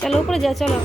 চলো উপরে যা চলো।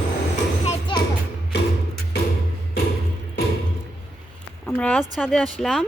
আমরা আজ ছাদে আসলাম।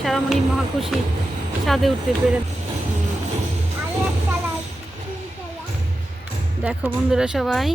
সারামণি মহা খুশি ছাদে উঠতে পেরে। দেখো বন্ধুরা সবাই,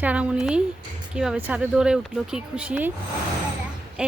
সারামণি কীভাবে ছাদে দৌড়ে উঠল, কি খুশি?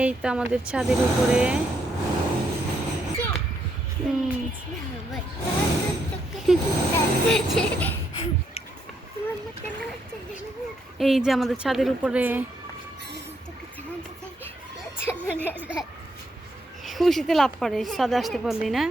এই তো আমাদের ছাদের উপরে। এই যে আমাদের ছাদের উপরে। খুশিতে লাভ করে ছাদে আসতে পারলি না?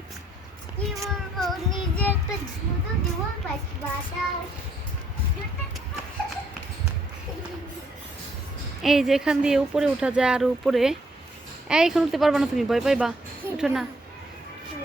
এই যে এখান দিয়ে উপরে উঠা যায় আর উপরে। এখন উঠতে পারবা না তুমি, ভয় পাইবা? উঠো না।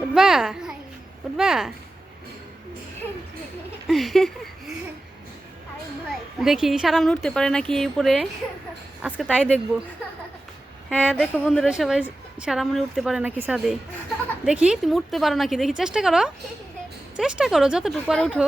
উঠবা? উঠবা? দেখি সারামন উঠতে পারে নাকি উপরে? আজকে তাই দেখব। হ্যাঁ দেখো বন্ধুরা, সবাই সারামনি উঠতে পারে নাকি ছাদে? দেখি, তুমি উঠতে পারো নাকি? দেখি, চেষ্টা করো। চেষ্টা করো, যতটুকু পারো উঠো।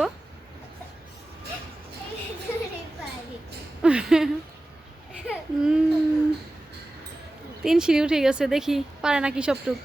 তিন সিঁড়ি উঠে গেছে, দেখি, পারে নাকি সবটুক?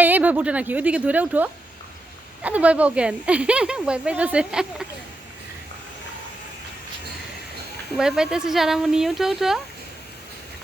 এই এইভাবে উঠে নাকি? ওইদিকে ধরে উঠো। এত ভয় পাও কেন? ভয় পাইতেছে। ভয় পাইতেছে সারামণি, উঠো উঠো।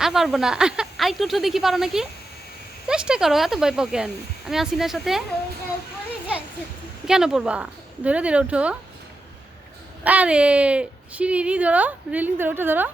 আর পারব না। আরেকটু উঠো দেখি, পারো নাকি? চেষ্টা করো, এত ভয় পাও কেন? আমি আসি না সাথে। কেন পড়বা? ধরে ধরে, উঠো। আরে, সিঁড়ি ধরো, রেলিং ধরে, উঠে, ধরো।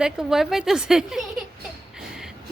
দেখো, ভয় পাইতেছে।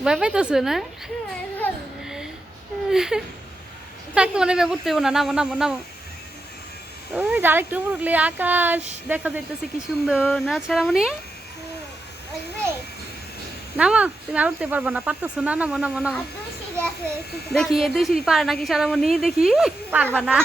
ভয় পাইতেছে না? থাকতে মনে হয় উঠতে না। নামো নামো নামো। ওই আরেকটু উপর উঠলে আকাশ দেখা যাইতেছে কি সুন্দর। না ছাড়া বুঝবে নামো তুমি আর উঠতে পারব না পারতেছো না নামো নামো নামো। দেখি এই দুই সিঁড়ি পারে নাকি সারামণি দেখি পারবা না।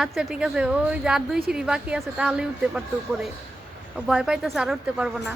আচ্ছা ঠিক আছে ওই যে আর দুই সিঁড়ি বাকি আছে তাহলে উঠতে পারতো উপরে। ও ভয় পাইতেছে আর উঠতে পারব না।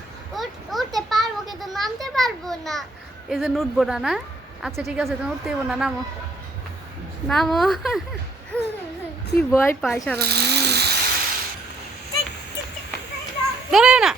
উঠতে পারব কিন্তু নামতে পারব না। এই যে উঠবো না? না আচ্ছা ঠিক আছে তুমি উঠতে না নামো। নামো। কি ভয় পাই সারামণি ধরে না।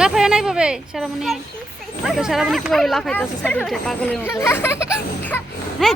লাফাইয়া নাই পাবে সারামণি। দেখো সারামণি কীভাবে লাফাইতেছে উঠে? পাগলের মতো। হ্যাঁ?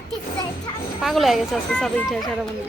পাগল হয়ে গেছে আজকে উঠে সারামণি।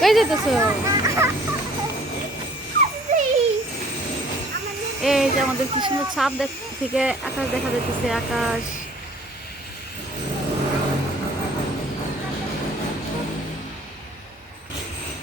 কই যেতেছো এই যে আমাদের কি সুন্দর দেখ- থেকে আকাশ দেখা যাইতেছে, আকাশ।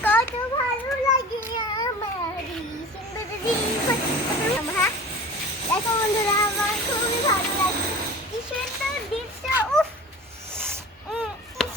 কত ভালো লাগে সুন্দর। আমরা দেখো বন্ধুরা, আমার কি সুন্দর দৃশ্য, উফ!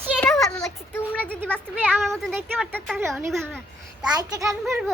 সেটা ভালো লাগছে। তোমরা যদি বাস্তবে আমার মতো দেখতে পারতো, তাহলে অনেক ভালো লাগতো। একটা গান বলব।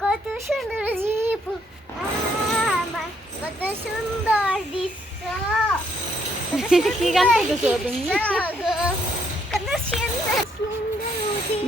কত সুন্দর জীবন আমার কত সুন্দর দৃশ্য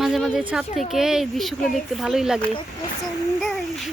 মাঝে মাঝে ছাদ থেকে এই দৃশ্যগুলো দেখতে ভালোই লাগে।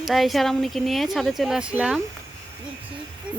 তাই সারামণিকে নিয়ে ছাদে চলে আসলাম।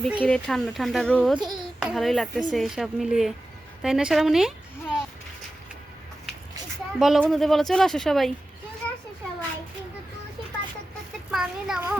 বিকেলে ঠান্ডা ঠান্ডা রোদ, ভালোই লাগতেছে সব মিলিয়ে। তাই না সারামণি। বলো বন্ধুদের, বলো, চলে আসো সবাই।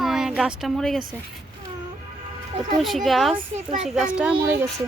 হ্যাঁ গাছটা মরে গেছে। তুলসী গাছ, তুলসী গাছটা মরে গেছে।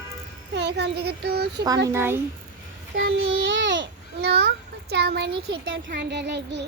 এখান থেকে তুলসী পানি নাই। নিয়ে না চা বানিয়ে খেতাম ঠান্ডা লাগলে।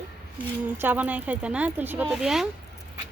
চা বানাই খাইতে না তুলসী পাতা দিয়া?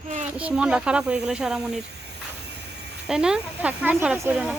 হ্যাঁ মনটা খারাপ হয়ে গেল সারামণির। তাই না? থাক মন খারাপ করো না।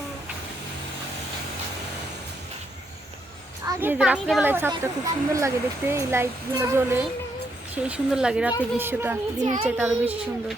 রাত্রেবেলায় ছাদটা খুব সুন্দর লাগে দেখতে এই লাইটগুলো জ্বলে সেই সুন্দর লাগে রাতের দৃশ্যটা। দিনের চাইতে আরও বেশি সুন্দর।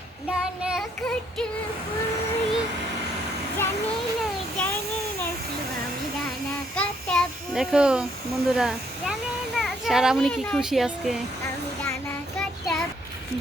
দেখো, বন্ধুরা, সারামণি কি খুশি আজকে? আমি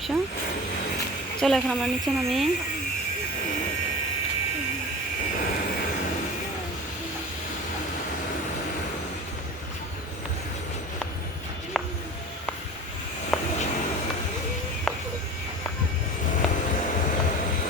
চলো এখন আমরা নিচে নামি।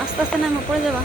আস্তে আস্তে নামো, পড়ে যাবা।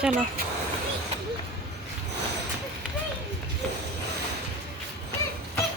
চলো।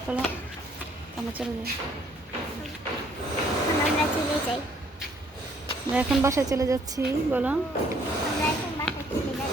চলো আমরা চলে যাই। আমরা চলে যাই। আমরা এখন বাসায় চলে যাচ্ছি বলো আমরা এখন বাসা চলে যাই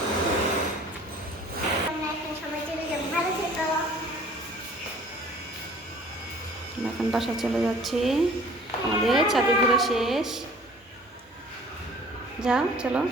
আমরা এখন সবাই চলে যাব ভালো থেকো আমরা এখন বাসায় চলে যাচ্ছি। আমাদের ছাদে ঘুরে শেষ। যাও চলো।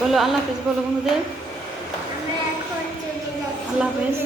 বলো আল্লাহ হাফিজ বলো বন্ধুদের। আল্লাহ হাফেজ।